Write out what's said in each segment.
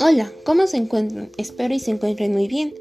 Hola, ¿cómo se encuentran? Espero y se encuentren muy bien.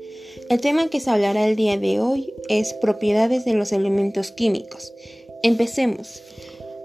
El tema que se hablará el día de hoy es propiedades de los elementos químicos. Empecemos.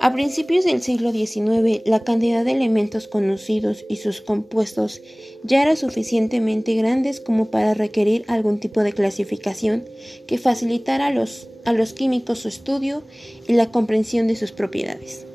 A principios del siglo XIX, la cantidad de elementos conocidos y sus compuestos ya era suficientemente grandes como para requerir algún tipo de clasificación que facilitara los, a los químicos su estudio y la comprensión de sus propiedades.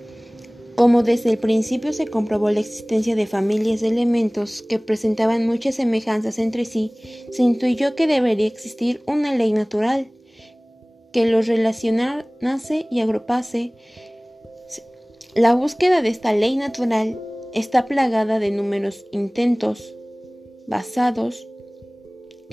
Como desde el principio se comprobó la existencia de familias de elementos que presentaban muchas semejanzas entre sí, se intuyó que debería existir una ley natural que los relacionase y agrupase. La búsqueda de esta ley natural está plagada de números intentos basados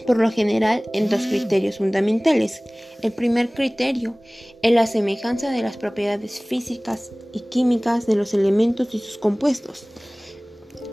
por lo general en dos criterios fundamentales. El primer criterio es la semejanza de las propiedades físicas y químicas de los elementos y sus compuestos.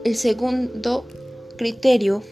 El segundo criterio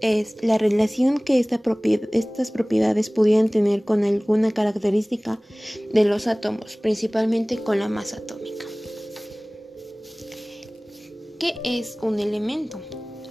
es la relación que estas propiedades pudieran tener con alguna característica de los átomos, principalmente con la masa atómica. ¿Qué es un elemento?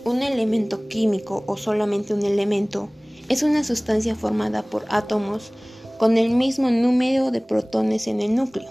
Un elemento químico o solamente un elemento es una sustancia formada por átomos con el mismo número de protones en el núcleo.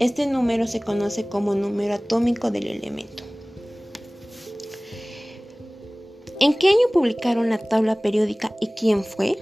Este número se conoce como número atómico del elemento. ¿En qué año publicaron la tabla periódica y quién fue?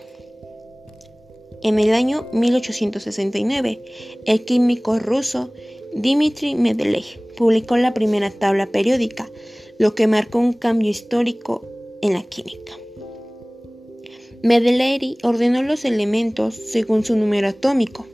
En el año 1869, el químico ruso Dmitry Mendeleev publicó la primera tabla periódica, lo que marcó un cambio histórico en la química. Mendeleev ordenó los elementos según su número atómico,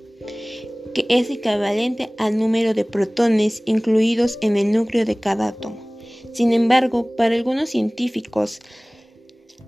que es equivalente al número de protones incluidos en el núcleo de cada átomo. Sin embargo, para algunos científicos,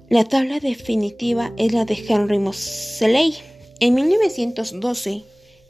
la tabla definitiva es la de Henry Moseley. En 1912,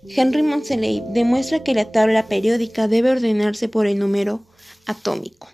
Henry Moseley demuestra que la tabla periódica debe ordenarse por el número atómico.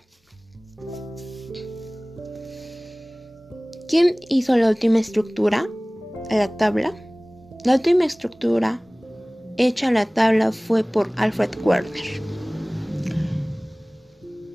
¿Quién hizo la última estructura la tabla? La última estructura hecha la tabla fue por Alfred Werner.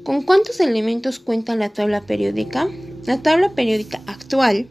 ¿Con cuántos elementos cuenta la tabla periódica? La tabla periódica actual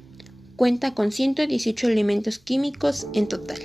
cuenta con 118 elementos químicos en total.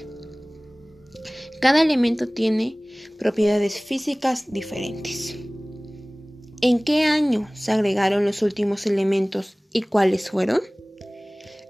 Cada elemento tiene propiedades físicas diferentes. ¿En qué año se agregaron los últimos elementos y cuáles fueron?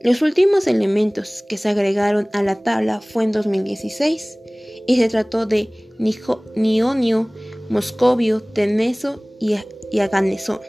Los últimos elementos que se agregaron a la tabla fue en 2016 y se trató de nionio, moscovio, teneso y, aganisón.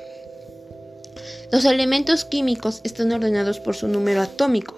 Los elementos químicos están ordenados por su número atómico.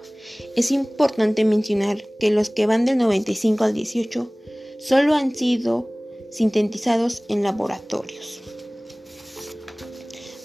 Es importante mencionar que los que van del 95 al 18 solo han sido sintetizados en laboratorios.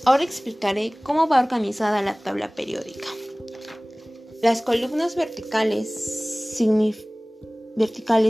Ahora explicaré cómo va organizada la tabla periódica. Las columnas verticales,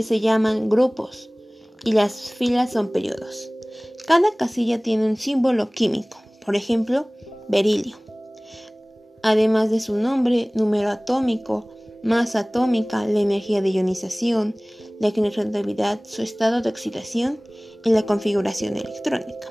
se llaman grupos y las filas son periodos. Cada casilla tiene un símbolo químico, por ejemplo, berilio. Además de su nombre, número atómico, masa atómica, la energía de ionización, la conectividad, su estado de oxidación y la configuración electrónica.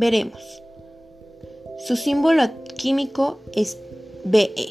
Veremos. Su símbolo químico es BE.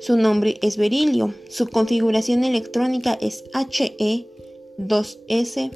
Su nombre es berilio. Su configuración electrónica es HE2S2.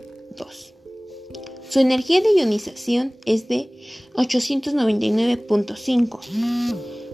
Su energía de ionización es de 899.5.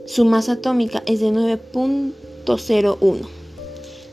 Su masa atómica es de 9.01.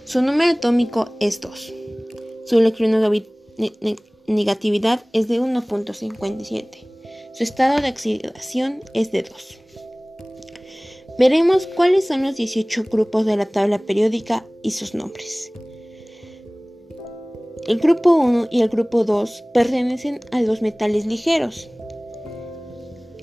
Su número atómico es 2. Su electronegatividad es de 1.57. Su estado de oxidación es de 2. Veremos cuáles son los 18 grupos de la tabla periódica y sus nombres. El grupo 1 y el grupo 2 pertenecen a los metales ligeros.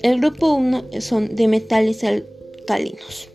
El grupo 1 son de metales alcalinos.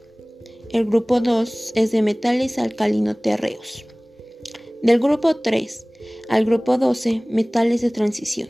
El grupo 2 es de metales alcalino-terreos. Del grupo 3 al grupo 12, metales de transición.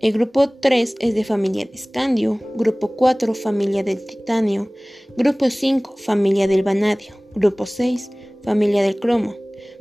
El grupo 3 es de familia de escandio, grupo 4 familia del titanio, grupo 5 familia del vanadio, grupo 6 familia del cromo,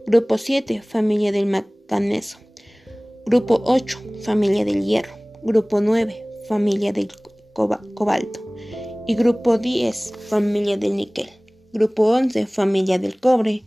grupo 7 familia del manganeso, Grupo 8, familia del hierro. Grupo 9, familia del cobalto. Y grupo 10, familia del níquel. Grupo 11, familia del cobre.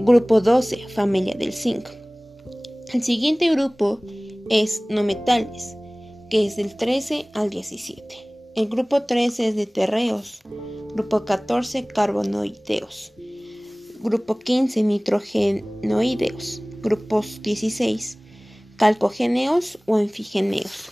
Grupo 12, familia del zinc. El siguiente grupo es no metales, que es del 13 al 17. El grupo 13 es de terreos. Grupo 14, carbonoideos. Grupo 15, nitrogenoideos. Grupos 16, calcogéneos o enfigeneos.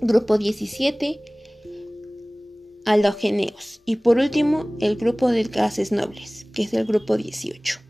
Grupo 17, aldogéneos. Y por último, el grupo de gases nobles, que es el grupo 18.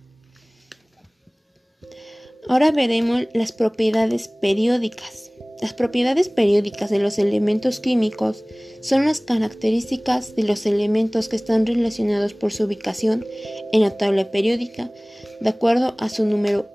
Ahora veremos las propiedades periódicas. Las propiedades periódicas de los elementos químicos son las características de los elementos que están relacionados por su ubicación en la tabla periódica de acuerdo a su número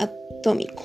atómico.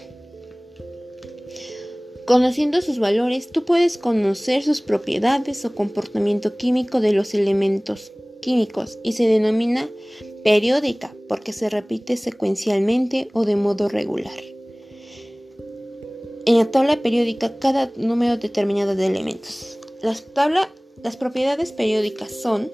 Conociendo sus valores, tú puedes conocer sus propiedades o comportamiento químico de los elementos químicos y se denomina periódica porque se repite secuencialmente o de modo regular. En la tabla periódica, cada número determinado de elementos. Las, las propiedades periódicas son,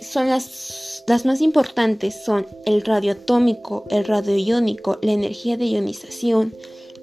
son las las más importantes son el radioatómico, el radioiónico, la energía de ionización,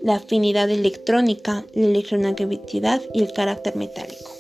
la afinidad electrónica, la electronegatividad y el carácter metálico.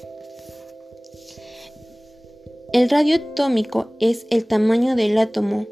El radioatómico es el tamaño del átomo.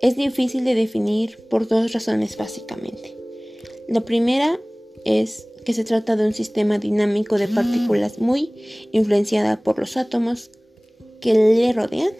Es difícil de definir por dos razones básicamente. La primera es que se trata de un sistema dinámico de partículas muy influenciada por los átomos que le rodean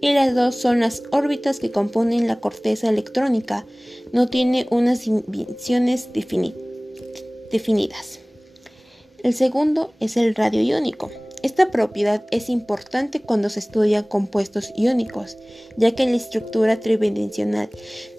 y las dos son las órbitas que componen la corteza electrónica. No tiene unas dimensiones definidas. El segundo es el radio iónico. Esta propiedad es importante cuando se estudia compuestos iónicos, ya que la estructura tridimensional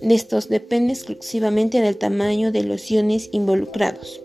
de estos depende exclusivamente del tamaño de los iones involucrados.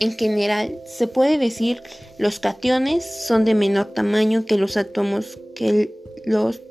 En general, se puede decir los cationes son de menor tamaño que los átomos que los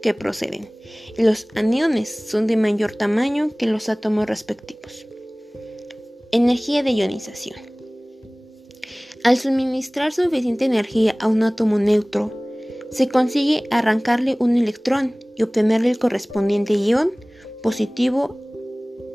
que proceden. los aniones son de mayor tamaño que los átomos respectivos. Energía de ionización. Al suministrar suficiente energía a un átomo neutro, se consigue arrancarle un electrón y obtenerle el correspondiente ion positivo,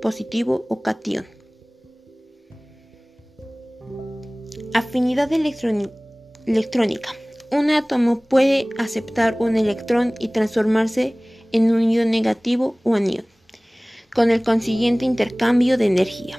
positivo o cation. Afinidad electrónica un átomo puede aceptar un electrón y transformarse en un ion negativo o anión, con el consiguiente intercambio de energía.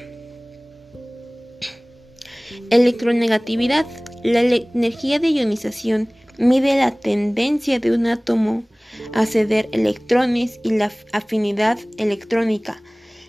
Electronegatividad. La energía de ionización mide la tendencia de un átomo a ceder electrones y la afinidad electrónica,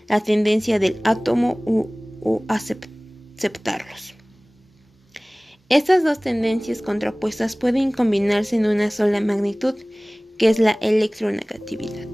la tendencia del átomo a aceptarlos. Estas dos tendencias contrapuestas pueden combinarse en una sola magnitud, que es la electronegatividad.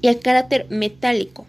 Y el carácter metálico,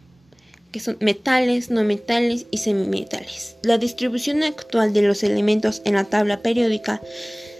que son metales, no metales y semimetales. La distribución actual de los elementos en la tabla periódica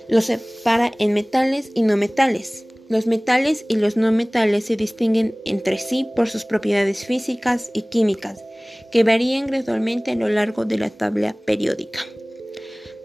los separa en metales y no metales. Los metales y los no metales se distinguen entre sí por sus propiedades físicas y químicas, que varían gradualmente a lo largo de la tabla periódica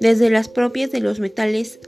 desde las propias de los metales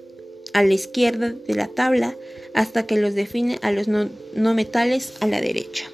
a la izquierda de la tabla hasta que los define a los no, metales a la derecha.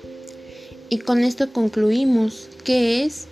Y con esto concluimos qué es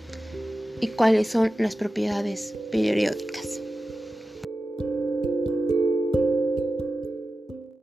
y cuáles son las propiedades periódicas.